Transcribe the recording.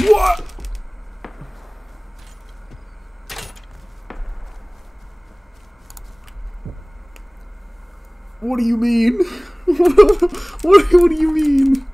What? What do you mean? what, what do you mean?